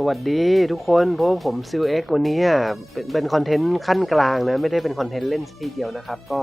สวัสดีทุกคนเพราะผมซิลเอ็กวันนี้อะเป็นเป็นคอนเทนต์ขั้นกลางนะ ไม่ได้เป็นคอนเทนต์เล่นทีเดียวนะครับ ก็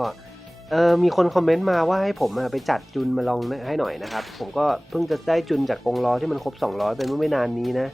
เออมีคนคอมเมนต์มาว่าให้ผมอะไปจัดจุนมาลองให้หน่อยนะครับ ผมก็เพิ่งจะได้จุนจากกงล้อที่มันครบ 200 ไปเมื่อไม่นานนี้นะ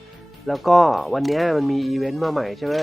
แล้วก็วันนี้มันมีอีเวนต์มาใหม่ใช่ไหม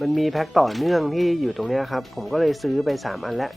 มันมีแพ็คต่อเนื่องที่อยู่ตรงเนี้ยครับ ผมก็เลยซื้อไป 3 อันแล้ว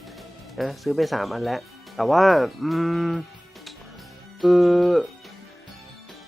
นะซื้อไป 3 อันแล้วแต่ว่าอืมคือ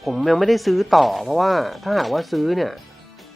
ผมยังไม่ได้ซื้อต่อ เพราะว่าถ้าหากว่าซื้อเนี่ย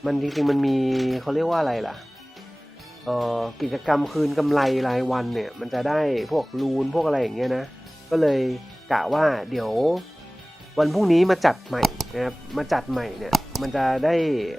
มันจริงๆมันมีเขาเรียกว่าอะไรล่ะเอ่อกิจกรรมคืนกำไรรายวันเนี่ย มันจะได้พวกรูนพวกอะไรอย่างเงี้ยนะ ก็เลยกะว่าเดี๋ยววันพรุ่งนี้มาจัดใหม่นะครับมาจัดใหม่เนี่ย มันจะได้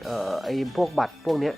เอ่อไอพวกบัตรพวกเนี้ย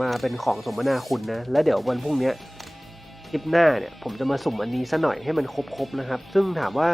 มาเป็นของสมนาคุณนะ แล้วเดี๋ยววันพรุ่งนี้คลิปหน้าเนี่ย ผมจะมาสุ่มอันนี้ซะหน่อยให้มันครบๆนะครับ ซึ่งถามว่า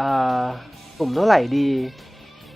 อ่า สุ่มเท่าไหร่ดี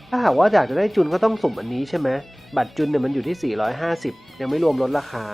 ถ้าหากว่าอยากจะได้จุนก็ต้องสุ่มอันนี้ใช่ไหมบัตรจุนเนี่ยมันอยู่ที่ 450 ยังไม่รวมลดราคา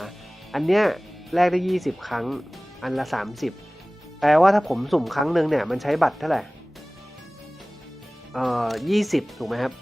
อันเนี้ยแลกได้ 20 ครั้ง อันละ 30 แปลว่าถ้าผมสุ่มครั้งหนึ่งเนี่ยมันใช้บัตรเท่าไหร่ เอ่อ20 ถูกไหมครับ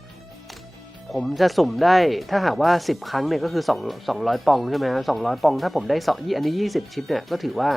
20 ผมจะสุ่มได้ถ้าหากว่า 10 ครั้งเนี่ยก็คือ2 200 ปองใช่ไหมฮะ200 ปอง ถ้าผมได้2อันนี้ 20 ชิปเนี่ยก็ถือว่า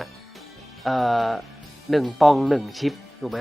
เอ่อ1ปอง 1 ชิป ถูกไหม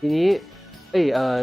ทีนี้ เอ้ยเออ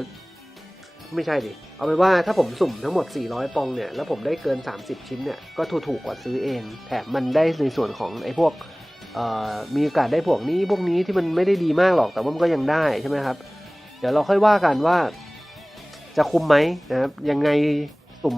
ไม่ใช่ดิ เอาเป็นว่าถ้าผมสุ่มทั้งหมด 400 ปองเนี่ย แล้วผมได้เกิน 30 ชิ้นเนี่ย ก็ถูกถูกกว่าซื้อเอง แถมมันได้ในส่วนของไอ้พวกมีโอกาสได้พวกนี้พวกนี้ที่มันไม่ได้ดีมากหรอกแต่ว่ามันก็ยังได้ใช่ไหมครับ เดี๋ยวเราค่อยว่ากันว่าจะคุ้มไหมนะครับยังไงสุ่ม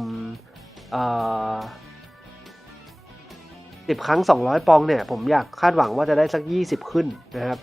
สิบครั้ง 200 ปองเนี่ย ผมอยากคาดหวังว่าจะได้สัก 20 ขึ้นนะครับ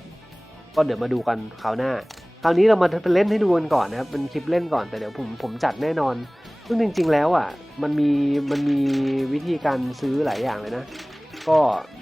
ก็เดี๋ยวมาดูกันคราวหน้า คราวนี้เรามาเล่นให้ดูกันก่อนนะครับเป็นคลิปเล่นก่อนแต่เดี๋ยวผมผมจัดแน่นอนซึ่งจริง ๆ แล้วอะมันมีมันมีวิธีการซื้อหลายอย่างเลยนะ ก็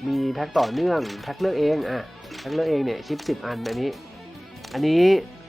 มีแพ็คต่อเนื่องแพ็คเลือกเองอะแพ็คเลือกเองเนี่ยชิป 10 อันอันนี้ อันนี้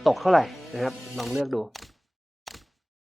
ตกเท่าไหร่นะครับ ลองเลือกดู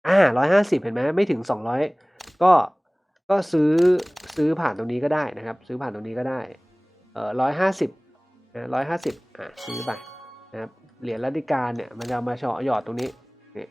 อ่าร้อยห้าสิบเห็นไหมไม่ถึงสองร้อยก็ก็ซื้อซื้อผ่านตรงนี้ก็ได้นะครับ ซื้อผ่านตรงนี้ก็ได้เอ่อร้อยห้าสิบนะร้อยห้าสิบอะซื้อไปนะครับ เหรียญรัติการเนี่ยมันจะมาเฉาะหยอดตรงนี้นี่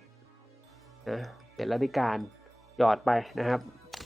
นะเหรียญรัติการหยอดไปนะครับ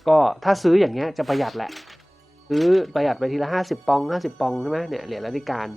ก็ถ้าซื้ออย่างเงี้ยจะประหยัดแหละ ซื้อประหยัดไปทีละห้าสิบปองห้าสิบปองใช่ไหมเนี่ยเหรียญรัติการ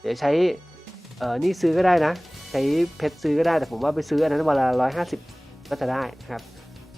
เดี๋ยวใช้เออนี่ซื้อก็ได้นะ ใช้เพชรซื้อก็ได้แต่ผมว่าไปซื้ออันนั้นวันละร้อยห้าสิบก็จะได้นะครับ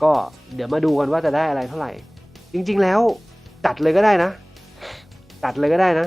ก็เดี๋ยวมาดูกันว่าจะได้อะไรเท่าไหร่ จริง ๆแล้วจัดเลยก็ได้นะจัดเลยก็ได้นะ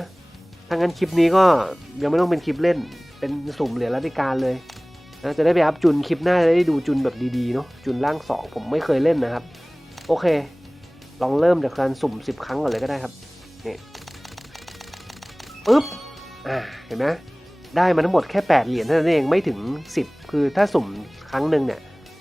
ถ้างั้นคลิปนี้ก็ยังไม่ต้องเป็นคลิปเล่น เป็นสุ่มเหรียญรัติการเลยนะจะได้ไปอัพจุนคลิปหน้าจะได้ดูจุนแบบดีๆเนาะจุนล่างสองผมไม่เคยเล่นนะครับ โอเค ลองเริ่มจากการสุ่มสิบครั้งก่อนเลยก็ได้ครับนี่ปึ๊บอ่าเห็นไหมได้มาทั้งหมดแค่ 8 เหรียญเท่านั้นเองไม่ถึง 10 คือถ้าสุ่มครั้งหนึ่งเนี่ย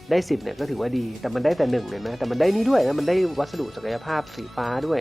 ได้ 10เนี่ยก็ถือว่าดีแต่มันได้แต่หนึ่งเลยนะแต่มันได้นี่ด้วยนะมันได้วัสดุศักยภาพสีฟ้าด้วย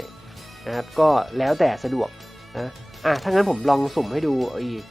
นะครับก็แล้วแต่สะดวกนะอะถ้างั้นผมลองสุ่มให้ดูอีก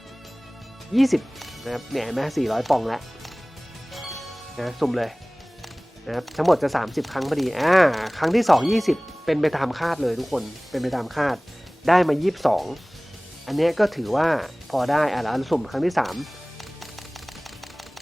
20นะครับเนี่ยเห็นไหม400 ปองแล้วนะสุ่มเลยนะครับทั้งหมดจะ 30 ครั้งพอดีอ่าครั้งที่ 2 20 เป็นไปตามคาดเลยทุกคนเป็นไปตามคาดได้มา 22 อันนี้ก็ถือว่าพอได้อะแล้วสุ่มครั้งที่สาม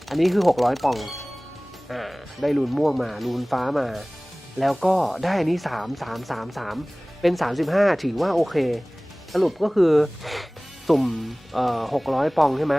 อันนี้คือหกร้อยปองอ่าได้รูนม่วงมารูนฟ้ามา แล้วก็ได้อันนี้สามสามสามสามเป็นสามสิบห้าถือว่าโอเค สรุปก็คือ สุ่มเอ่อหกร้อยปองใช่ไหม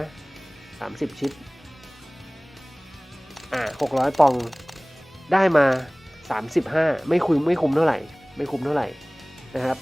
สามสิบชิปอ่าหกร้อยปองได้มาสามสิบห้าไม่คุ้มไม่คุ้มเท่าไหร่ ไม่คุ้มเท่าไหร่นะครับ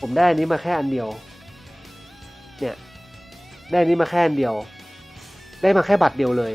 ผมได้อันนี้มาแค่อันเดียว เนี่ย ได้อันนี้มาแค่อันเดียว ได้มาแค่บัตรเดียวเลย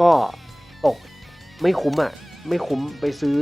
ก็ตกไม่คุ้มอะ ไม่คุ้มไปซื้อ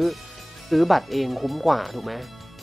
ซื้อบัตรเองคุ้มกว่าถูกไหม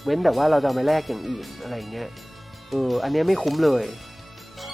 เว้นแต่ว่าเราจะเอาไปแลกอย่างอื่นอะไรเงี้ย เอออันนี้ไม่คุ้มเลย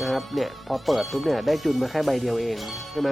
นะครับเนี่ยพอเปิดปุ๊บเนี่ยได้จุนมาแค่ใบเดียวเองใช่ไหม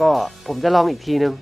ก็ผมจะลองอีกทีนึง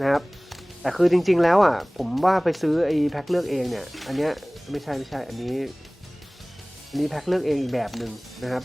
นะครับแต่คือจริง ๆ แล้วอะผมว่าไปซื้อไอ้แพ็คเลือกเองเนี่ย อันเนี้ยไม่ใช่ไม่ใช่ อันนี้ อันนี้แพ็คเลือกเองอีกแบบหนึ่งนะครับ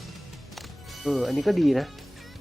เอออันนี้ก็ดีนะ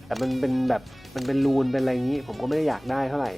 แต่มันเป็นแบบมันเป็นรูนเป็นอะไรงนี้ ผมก็ไม่ได้อยากได้เท่าไหร่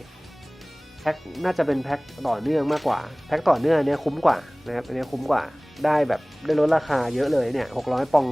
พ็คน่าจะเป็นแพ็คต่อเนื่องมากกว่า แพ็คต่อเนื่องเนี้ยคุ้มกว่านะครับอันเนี้ยคุ้มกว่าได้แบบได้ลดราคาเยอะเลยเนี่ยหกร้อยปอง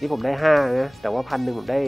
นี่ผมได้ห้านะแต่ว่าพันหนึ่งผมได้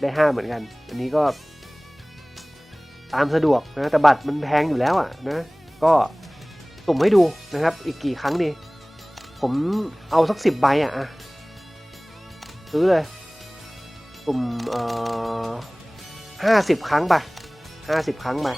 ได้ห้าเหมือนกัน อันนี้ก็ ตามสะดวกนะแต่บัตรมันแพงอยู่แล้วอะนะก็สุ่มให้ดูนะครับ อีกกี่ครั้งดี ผมเอาสักสิบใบอะอะซื้อเลยสุ่มเอ่อห้าสิบครั้งไปห้าสิบครั้งไป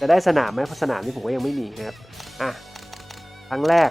จะได้สนามไหมเพราะสนามนี่ผมก็ยังไม่มีนะครับ อะ ครั้งแรก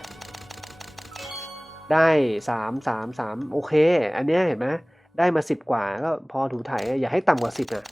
ได้สามสามสามโอเค อันเนี้ยเห็นไหมได้มาสิบกว่าก็พอถูถ่ายอย่าให้ต่ำกว่าสิบนะ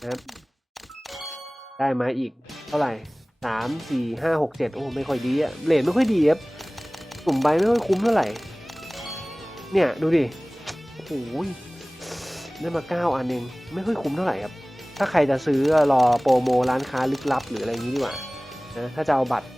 นะครับ ได้มาอีกเท่าไหร่สามสี่ห้าหกเจ็ดโอ้ไม่ค่อยดีอะเลทไม่ค่อยดีครับกลุ่มใบไม่ค่อยคุ้มเท่าไหร่ เนี่ยดูดิ โอ้โหได้มาเก้าอันเองไม่ค่อยคุ้มเท่าไหร่ครับ ถ้าใครจะซื้อรอโปรโมร้านค้าลึกลับหรืออะไรอย่างนี้ดีกว่านะถ้าจะเอาบัตร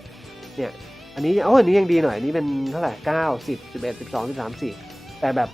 เนี่ยอันนี้เอาอันนี้ยังดีหน่อยอันนี้เป็นเท่าไหร่เก้าสิบสิบเอ็ดสิบสองสิบสามสี่แต่แบบ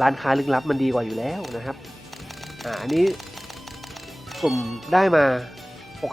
ร้านค้าลึกลับมันดีกว่าอยู่แล้วนะครับอ่าอันนี้กลุ่มได้มา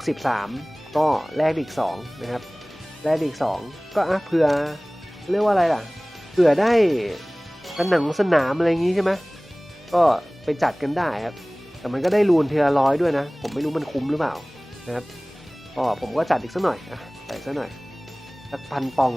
63 ก็แลกอีก2นะครับแลกอีก 2 ก็อะเผื่อเรียกว่าอะไรล่ะเผื่อได้สนังสนามอะไรอย่างงี้ใช่ไหมก็ไปจัดกันได้ครับ แต่มันก็ได้รูนทีละร้อยด้วยนะ ผมไม่รู้มันคุ้มหรือเปล่านะครับก็ผมก็จัดอีกสักหน่อยอะใส่สักหน่อยสักพันปอง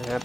นะครับ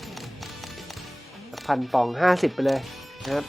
สักพันปองห้าสิบไปเลยนะครับ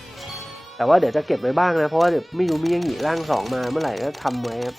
แต่ว่าเดี๋ยวจะเก็บไว้บ้างนะเพราะว่าเดี๋ยวไม่รู้มียังหยีร่างสองมาเมื่อไหร่ก็ทำไว้ครับ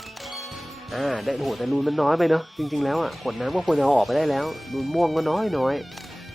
อ่าได้โหแต่รูนมันน้อยไปเนาะจริง ๆ แล้วอะขวดน้ำก็ควรจะเอาออกไปได้แล้วรูนม่วงก็น้อยน้อย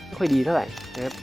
ไม่ค่อยดีเท่าไหร่นะครับ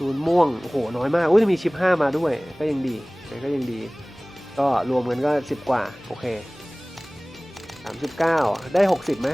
รูนม่วงโอ้โหน้อยมากอุ้ยจะมีชิปห้ามาด้วยก็ยังดี ก็ยังดี ก็รวมกันก็สิบกว่า โอเคสามสิบเก้าได้หกสิบไหม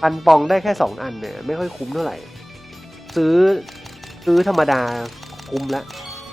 ปันปองได้แค่สองอันเนี่ย ไม่ค่อยคุ้มเท่าไหร่ ซื้อซื้อธรรมดาคุ้มแล้ว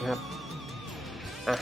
นะครับ อะ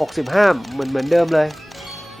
หกสิบห้าเหมือนเหมือนเดิมเลย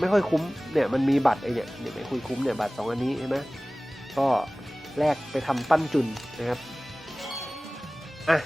ไม่ค่อยคุ้มเนี่ยมันมีบัตรไอเนี่ยเนี่ยไม่คุยคุ้มเนี่ยบัตรสองอันนี้ใช่ไหมก็แลกไปทำปั้นจุนนะครับ อะ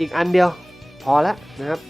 อีกอันเดียวพอและนะครับ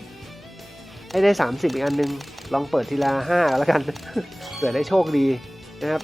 ให้ได้สามสิบอีกอันหนึง ลองเปิดทีละห้าแล้วกันเผื่อได้โชคดีนะครับ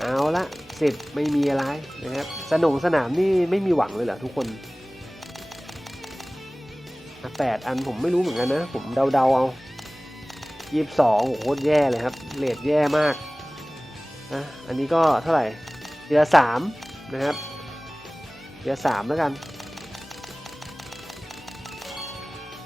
เอาละสิบไม่มีอะไรนะครับ สนงสนามนี่ไม่มีหวังเลยเหรอทุกคนแปดอันผมไม่รู้เหมือนกันนะ ผมเดาๆเอายี่สิบสองโอ้โหโคตรแย่เลยครับเลทแย่มากนะอันนี้ก็เท่าไหร่เดือสามนะครับเดือสามแล้วกัน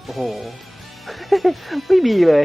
โอ้โห ไม่มีเลย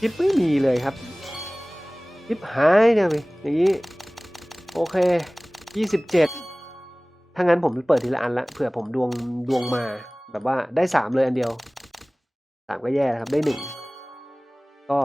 ทิปไม่มีเลยครับทิปหายเนี่ยไปอย่างนี้ โอเคยี่สิบเจ็ดถ้างั้นผมเปิดทีละอันละเผื่อผมดวงดวงมา แบบว่าได้สามเลยอันเดียวสามก็แย่ครับได้หนึ่งก็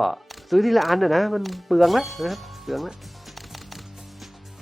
ซื้อทีละอันนะนะมันเปลืองแล้วนะครับเปลืองแล้ว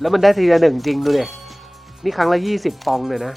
แล้วมันได้ทีละหนึ่งจริงดูดินี่ครั้งละยี่สิบปองเลยนะ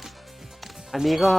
อันนี้ก็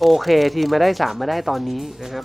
โอเคทีมาได้สามมาได้ตอนนี้นะครับ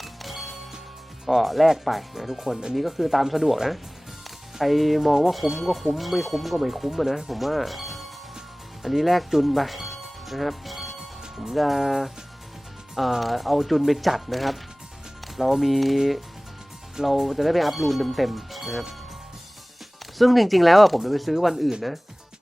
ก็แลกไปนะทุกคนอันนี้ก็คือตามสะดวกนะใครมองว่าคุ้มก็คุ้มไม่คุ้มก็ไม่คุ้มนะผมว่า อันนี้แลกจุนไปนะครับ ผมจะเอ่อเอาจุนไปจัดนะครับ เรามีเราจะได้ไปอัพรูนเต็มๆนะครับ ซึ่งจริง ๆ แล้วอะผมจะไปซื้อวันอื่นนะ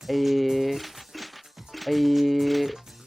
ไอไอ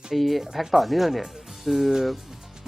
ไอแพ็คต่อเนื่องเนี่ย คือ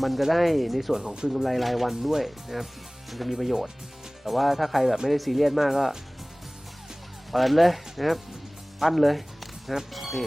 มันจะได้ในส่วนของคืนกำไรรายวันด้วยนะครับ มันจะมีประโยชน์ แต่ว่าถ้าใครแบบไม่ได้ซีเรียสมากก็เปิดเลยนะครับปั้นเลยนะครับนี่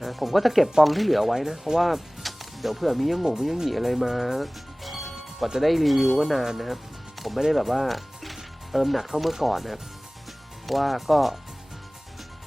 นะผมก็จะเก็บปองที่เหลือไว้นะ เพราะว่าเดี๋ยวเผื่อมียังหงมียังหยีอะไรมากว่าจะได้รีวิวก็นานนะครับ ผมไม่ได้แบบว่าเติมหนักเข้าเมื่อก่อนนะครับ เพราะว่าก็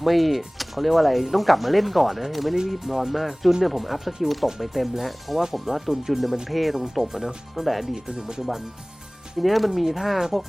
ไม่ เขาเรียกว่าอะไรต้องกลับมาเล่นก่อนนะยังไม่ได้รีบรอนมากจุนเนี่ยผมอัพสกิลตกไปเต็มแล้วเพราะว่าผมว่าตุนจุนเนี่ยมันเท่ตรงตบอะเนาะตั้งแต่อดีตจนถึงปัจจุบัน ทีเนี้ยมันมีท่าพวก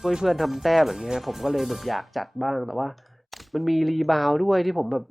ช่วยเพื่อนทำแต้มอย่างเงี้ยผมก็เลยแบบอยากจัดบ้างแต่ว่า มันมีรีบาวด้วยที่ผมแบบ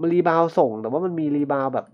มันรีบาวส่ง แต่ว่ามันมีรีบาวแบบ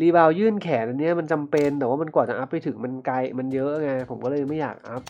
รีบาวยื่นแขนอันเนี้ยมันจำเป็นแต่ว่ามันกว่าจะอัพไปถึงมันไกลมันเยอะไงผมก็เลยไม่อยากอัพ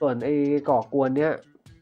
ส่วนไอ้ก่อกวนเนี้ย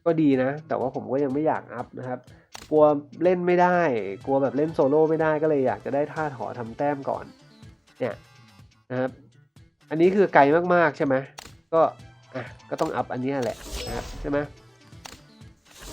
ก็ดีนะ แต่ว่าผมก็ยังไม่อยากอัพนะครับ กลัวเล่นไม่ได้ กลัวแบบเล่นโซโล่ไม่ได้ก็เลยอยากจะได้ท่าถอทำแต้มก่อน เนี่ยนะครับ อันนี้คือไกลมากๆใช่ไหมก็อะก็ต้องอัพอันนี้แหละนะครับใช่ไหม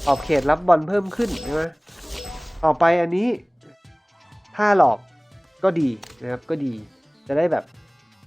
ขอบเขตรับบอลเพิ่มขึ้นใช่ไหมต่อไปอันนี้ท่าหลอกก็ดีนะครับก็ดีจะได้แบบ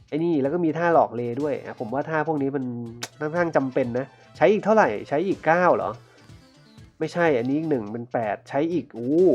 ไอ้นี่แล้วก็มีท่าหลอกเลด้วยอะผมว่าท่าพวกนี้มันค่อนข้างจำเป็นนะ ใช้อีกเท่าไหร่ใช้อีกเก้าเหรอ ไม่ใช่อันนี้อีกหนึ่งเป็นแปดใช้อีกอู้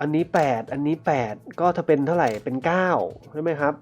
อันนี้แปดอันนี้แปดก็ถ้าเป็นเท่าไหร่เป็นเก้าใช่ไหมครับ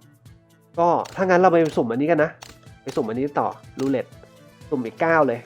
ก็ถ้างั้นเราไปสุ่มอันนี้กันนะ ไปสุ่มอันนี้ต่อรูเล็ตสุ่มอีกเก้าเลย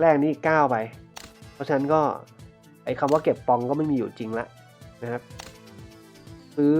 แรกนี้อีกเก้าไป เพราะฉะนั้นก็ไอ้คำว่าเก็บปองก็ไม่มีอยู่จริงละนะครับ ซื้อ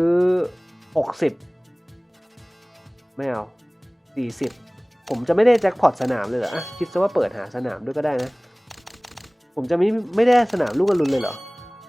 หกสิบไม่เอาสี่สิบ ผมจะไม่ได้แจ็คพอตสนามเลยเหรอคิดซะว่าเปิดหาสนามด้วยก็ได้นะ ผมจะไม่ไม่ได้สนามลูกอรุณเลยเหรอ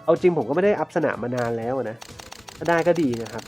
เอาจริงผมก็ไม่ได้อัพสนามมานานแล้วนะถ้าได้ก็ดีนะครับ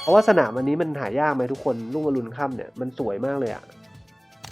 เพราะว่าสนามอันนี้มันหายากไหมทุกคนลูกอรุณค่ำเนี่ยมันสวยมากเลยอะ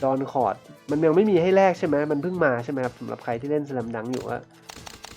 ดอนคอร์ดมันยังไม่มีให้แลกใช่ไหมมันเพิ่งมาใช่ไหมครับสำหรับใครที่เล่นสลัมดังอยู่ก็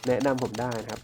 แนะนำผมได้นะครับ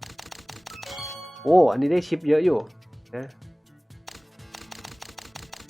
โอ้ อันนี้ได้ชิปเยอะอยู่นะ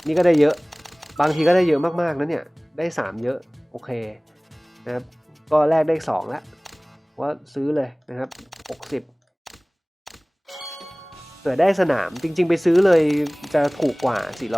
นี่ก็ได้เยอะ บางทีก็ได้เยอะมากๆนะเนี่ย ได้สามเยอะ โอเคนะครับ ก็แลกได้สองแล้ว ว่าซื้อเลยนะครับหกสิบเผื่อได้สนามจริง ๆ ไปซื้อเลยจะถูกกว่า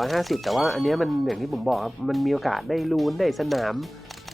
450 แต่ว่าอันเนี้ยมันอย่างที่ผมบอกครับมันมีโอกาสได้ลุ้นได้สนาม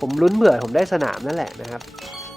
ผมลุ้นเผื่อผมได้สนามนั่นแหละนะครับ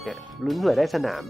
เนี่ยลุ้นเผื่อได้สนาม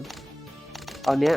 ตอนเนี้ย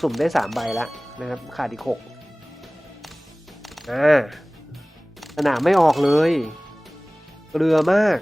สุ่มได้สามใบแล้วนะครับ ขาดอีกหกอ่า สนามไม่ออกเลย เรือมาก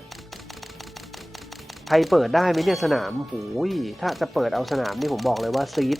ใครเปิดได้ไหมเนี่ยสนามโอ้ยถ้าจะเปิดเอาสนามนี่ผมบอกเลยว่าซีด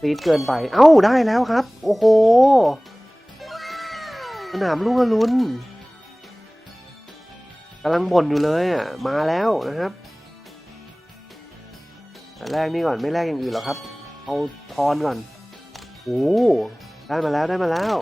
ซีดเกินไป เอ้าได้แล้วครับ โอ้โห สนามลูกอรุณกำลังบ่นอยู่เลยอะ มาแล้วนะครับแรกนี่ก่อนไม่แรกอย่างอื่นหรอกครับ เอาทอนก่อนโอ้ได้มาแล้วได้มาแล้ว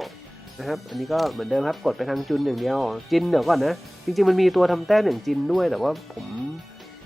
นะครับ อันนี้ก็เหมือนเดิมครับ กดไปทางจุนอย่างเดียว จินเดี๋ยวก่อนนะ จริง ๆ มันมีตัวทำแต้มอย่างจินด้วย แต่ว่าผม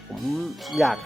ผมอยาก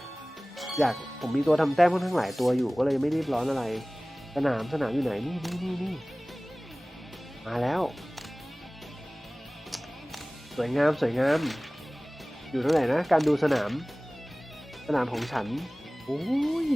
อยากผมมีตัวทำแต้มค่อนข้างหลายตัวอยู่ ก็เลยไม่รีบร้อนอะไร สนามสนามอยู่ไหน นี่นี่นี่นี่มาแล้ว สวยงามสวยงาม อยู่เท่าไหร่นะ การดูสนาม สนามของฉันโอ้ย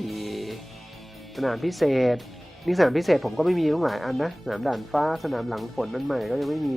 สนามพิเศษ นี่สนามพิเศษผมก็ไม่มีต้องหลายอันนะสนามด่านฟ้าสนามหลังฝนนั่นใหม่ก็ยังไม่มี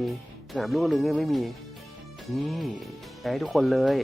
สนามลูกกระลึงก็ยังไม่มี นี่ใช้ให้ทุกคนเลย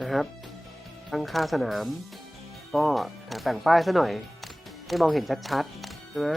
นะครับ ตั้งค่าสนาม ก็แต่งป้ายซะหน่อย ให้มองเห็นชัดๆใช่ไหม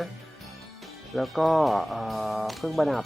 แล้วก็เอ่อเครื่องประดับ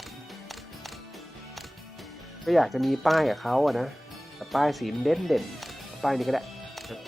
ก็อยากจะมีป้ายกับเขาอะนะแต่ป้ายสีมันเด่นเด่นๆป้ายนี้ก็ได้ครับ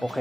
โอเค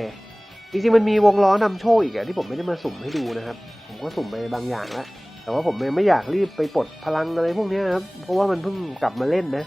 จริงๆมันมีวงล้อนำโชคอีกอะที่ผมไม่ได้มาสุ่มให้ดูนะครับ ผมก็สุ่มไปบางอย่างแล้วแต่ว่าผมไม่อยากรีบไปปลดพลังอะไรพวกนี้นะครับ เพราะว่ามันเพิ่งกลับมาเล่นนะ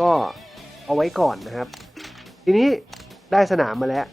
ก็เอาไว้ก่อนนะครับ ทีนี้ได้สนามมาแล้ว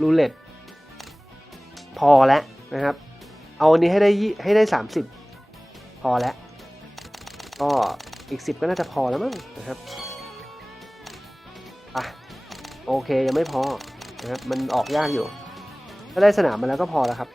รูเล็ตพอแล้วนะครับ เอาอันนี้ให้ได้ให้ได้สามสิบพอแล้วก็อีกสิบก็น่าจะพอแล้วมั้งนะครับอะโอเคยังไม่พอ นะครับ มันออกยากอยู่ถ้าได้สนามมาแล้วก็พอแล้วครับ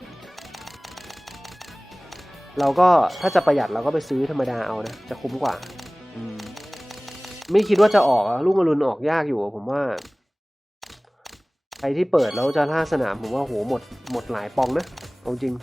เราก็ถ้าจะประหยัดเราก็ไปซื้อธรรมดาเอานะ จะคุ้มกว่า อืม ไม่คิดว่าจะออกลูกอรุณออกยากอยู่ ผมว่าใครที่เปิดแล้วจะล่าสนามผมว่าโหหมดหมดหลายปองนะเอาจริง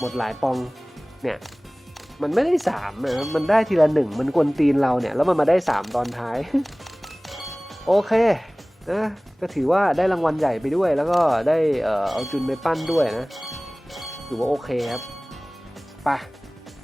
หมดหลายปอง เนี่ย มันไม่ได้สามนะมันได้ทีละหนึ่งมันกวนตีนเราเนี่ย แล้วมันมาได้สามตอนท้าย โอเคนะ ก็ถือว่าได้รางวัลใหญ่ไปด้วย แล้วก็ได้เอ่อเอาจุนไปปั้นด้วยนะ ถือว่าโอเคครับไป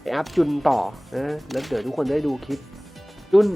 ไปอัพจุนต่อนะ แล้วเดี๋ยวทุกคนได้ดูคลิป จุน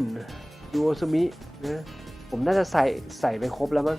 ยูโอซมินะ ผมน่าจะใส่ใส่ไปครบแล้วมั้ง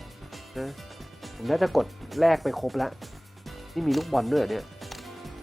นะ ผมน่าจะกดแลกไปครบแล้ว นี่มีลูกบอลด้วยเหรอเนี่ย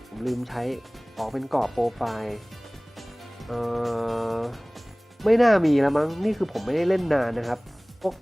ผมลืมใช้ออกเป็นกรอบโปรไฟล์เอ่อไม่น่ามีแล้วมั้ง นี่คือผมไม่ได้เล่นนานนะครับ พวก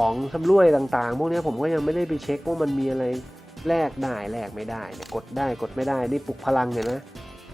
ของสำรวยต่างๆ พวกนี้ผมก็ยังไม่ได้ไปเช็คว่ามันมีอะไรแลกได้แลกไม่ได้เนี่ยกดได้กดไม่ได้นี่ปลุกพลังเห็นไหม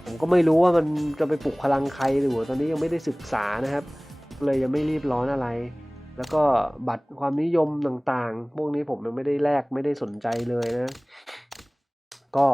ผมก็ไม่รู้ว่ามันจะไปปลุกพลังใครหรือตอนนี้ยังไม่ได้ศึกษานะครับ เลยยังไม่รีบร้อนอะไร แล้วก็บัตรความนิยมต่างๆ พวกนี้ผมยังไม่ได้แลกไม่ได้สนใจเลยนะ ก็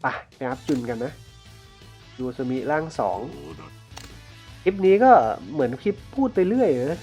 ไปไปอัพจุนกันนะยูสมิร่างสองคลิปนี้ก็เหมือนคลิปพูดไปเรื่อยนะ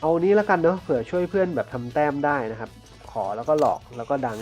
เอานี้แล้วกันเนาะเผื่อช่วยเพื่อนแบบทำแต้มได้นะครับ ขอแล้วก็หลอกแล้วก็ดัง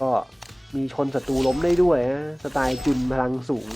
ก็มีชนศัตรูล้มได้ด้วยนะสไตล์จุนพลังสูง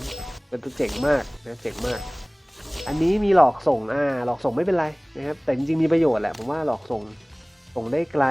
เป็นตัวเจ๋งมากนะเจ๋งมาก อันนี้มีหลอกส่งอ่าหลอกส่งไม่เป็นไรนะครับ แต่จริงๆมีประโยชน์แหละผมว่าหลอกส่งส่งได้ไกล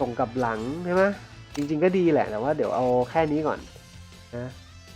ส่งกับหลังใช่ไหมจริง ๆ ก็ดีแหละแต่ว่าเดี๋ยวเอาแค่นี้ก่อนนะ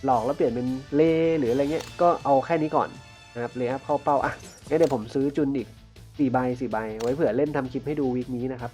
หลอกแล้วเปลี่ยนเป็นเลหรืออะไรเงี้ยก็เอาแค่นี้ก่อนนะครับเลอัพเข้าเป้าอะงั้นเดี๋ยวผมซื้อจุนอีก สี่ใบสี่ใบ ไว้เผื่อเล่นทำคลิปให้ดูวีคนี้นะครับ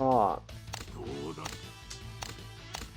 ก็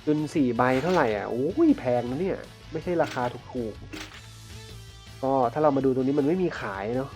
จุนสี่ใบเท่าไหร่อะโอ้ยแพงนะเนี่ย ไม่ใช่ราคาถูกๆ ก็ถ้าเรามาดูตรงนี้มันไม่มีขายเนาะ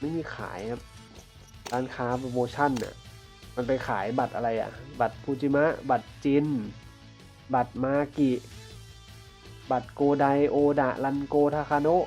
ไม่มีขายครับ ร้านค้าโปรโมชั่นเนี่ยมันไปขายบัตรอะไรอะ บัตรฟูจิมะ บัตรจิน บัตรมากิ บัตรโกไดโอดะรันโกทาคาโนะ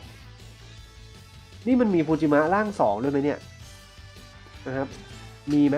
นี่มันมีฟูจิมะร่างสองด้วยไหมเนี่ยนะครับ มีไหม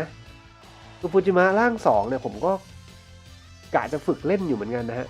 คือฟูจิมะร่างสองเนี่ยผมก็กะจะฝึกเล่นอยู่เหมือนกันนะฮะ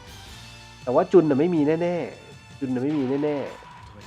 แต่ว่าจุนน่ะไม่มีแน่ๆ จุนน่ะไม่มีแน่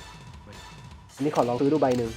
ๆ อันนี้ขอลองซื้อดูใบหนึ่ง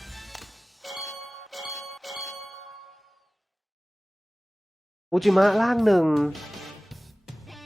ฟูจิมะร่างหนึ่ง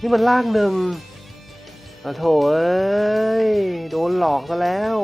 นี่มันร่างหนึ่งอะโถเอ้ย โดนหลอกซะแล้ว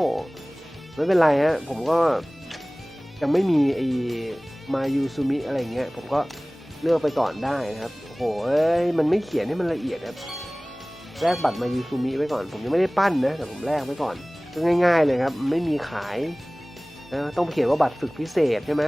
ไม่เป็นไรฮะผมก็ยังไม่มีไอมายูซูมิอะไรเงี้ย ผมก็เลือกไปก่อนได้นะครับโอ้โหเอ้ยมันไม่เขียนให้มันละเอียดครับแลกบัตรมายูซูมิไว้ก่อน ผมยังไม่ได้ปั้นนะแต่ผมแลกไว้ก่อนก็ง่าย ๆ เลยครับ ไม่มีขายนะต้องเขียนว่าบัตรฝึกพิเศษใช่ไหม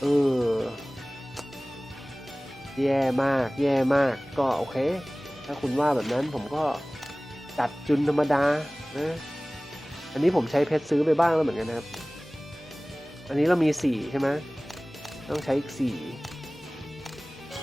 เออแย่มาก แย่มากก็โอเค ถ้าคุณว่าแบบนั้นผมก็จัดจุนธรรมดานะ อันนี้ผมใช้เพชรซื้อไปบ้างแล้วเหมือนกันนะครับ อันนี้เรามีสี่ใช่ไหมต้องใช้อีกสี่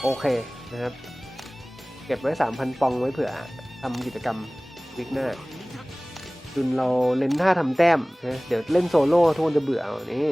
โอเคนะครับ เก็บไว้สามพันปองไว้เผื่อทำกิจกรรมวิกหน้าจุนเราเล่นท่าทำแต้มนะเดี๋ยวเล่นโซโล่ทุกคนจะเบื่อเอานี่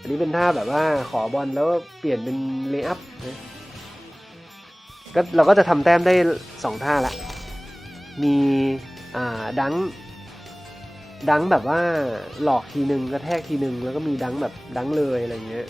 อันนี้เป็นท่าแบบว่าขอบอลแล้วเปลี่ยนเป็นเลย์อัพนะก็เราก็จะทำแต้มได้สองท่าละ มีอ่าดัง ดังแบบว่าหลอกทีหนึ่งกระแทกทีหนึ่งแล้วก็มีดังแบบดังเลยอะไรเงี้ย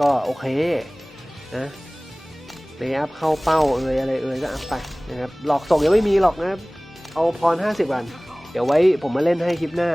ก็โอเคนะเลย์อัพเข้าเป้าเอยอะไรเอยก็อัพไปนะครับ หลอกส่งยังไม่มีหรอกนะครับ เอาพร 50 วัน เดี๋ยวไว้ผมมาเล่นให้คลิปหน้า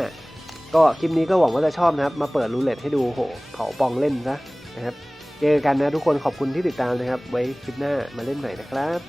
ก็คลิปนี้ก็หวังว่าจะชอบนะครับ มาเปิดรูเล็ตให้ดูโหเผาปองเล่นซะนะครับ เจอกันนะทุกคนขอบคุณที่ติดตามนะครับ ไว้คลิปหน้ามาเล่นใหม่นะครับ